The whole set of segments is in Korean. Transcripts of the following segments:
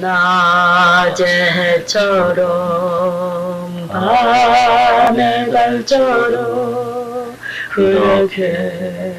낮의 해처럼 밤의 달처럼 그렇게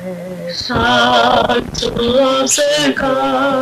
살수 없을까?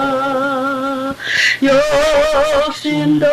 욕심도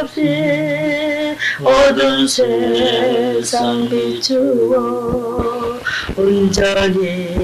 없이 어두운 세상 비추어 온전히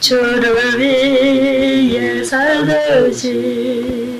주를 위해 살듯이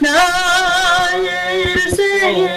나의 일생에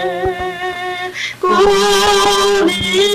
꿈이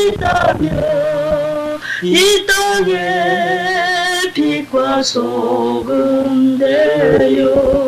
있다면 이 땅에 빛과 소금 되요.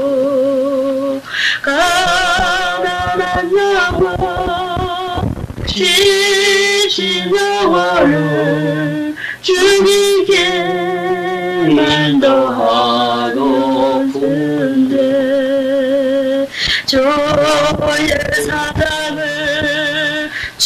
가난한 영혼 지친 영혼을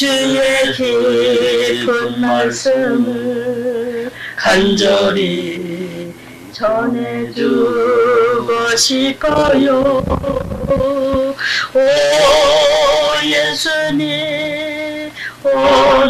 주의 깊은 말씀을 간절히 전해주고 싶어요. 오 예수님 오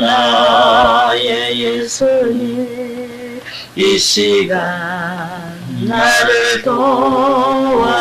나의 예수님 이 시간 나를 도와주소서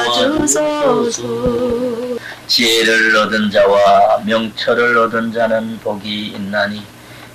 지혜를 얻은 자와 명철을 얻은 자는 복이 있나니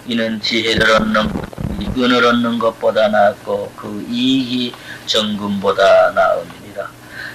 이는 지혜를 얻는 것이 은을 얻는 것보다 낫고 그 이익이 정금보다 나음이니라.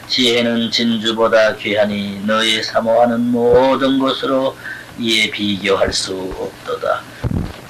지혜는 진주보다 귀하니 너희 사모하는 모든 것으로 이에 비교할 수 없도다.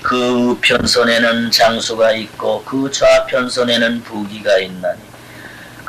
그 우편선에는 장수가 있고 그 좌편선에는 부기가 있나니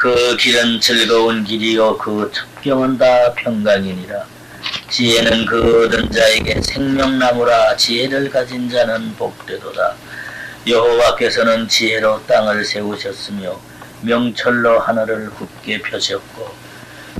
그 길은 즐거운 길이요 그 첩경은 다 평강이니라. 지혜는 그 얻은 자에게 생명나무라. 지혜를 가진 자는 복되도다. 여호와께서는 지혜로 땅을 세우셨으며 명철로 하늘을 굳게 펴셨고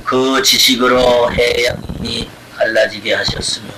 그 지식으로 해양이 갈라지게 하셨으며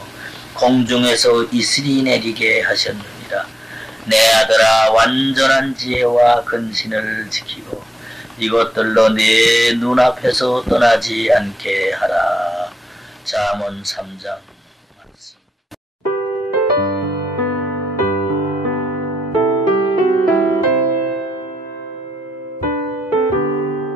공중에서 이슬이 내리게 하셨느니라. 내 아들아 완전한 지혜와 근신을 지키고 이것들로 네 눈앞에서 떠나지 않게 하라. 잠언 3장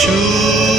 Choose.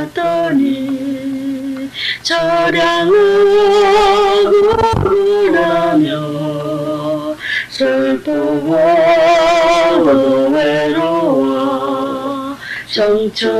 갔더니 차량을 우울하며 슬퍼워 외로워 정처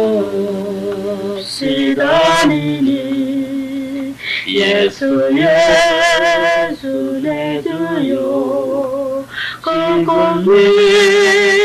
없이 다니니 예수 예수 내 주요 건강히 그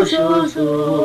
오소서.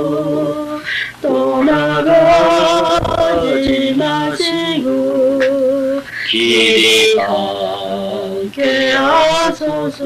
길이 함께 하소서.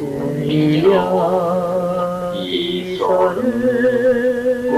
우리여 이 손을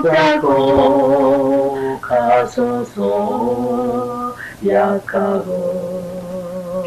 꽂자고 가소서. 약하고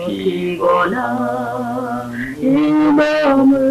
피곤한 이 마음을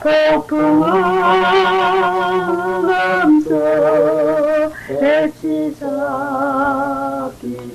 고통과 감사 해치자.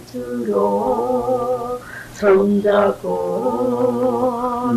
주로 성자고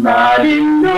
날 인도하소서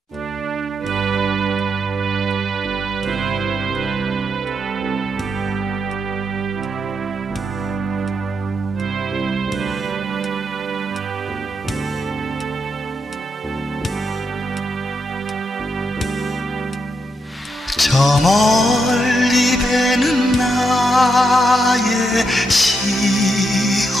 시홈성.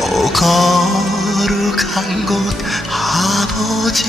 오 어, 거룩한 곳 아버지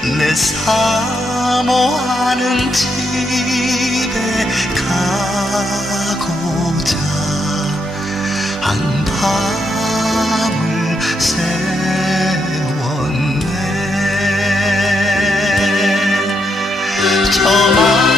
집내 사모하는 집에 가고자 한 밤을 새 车马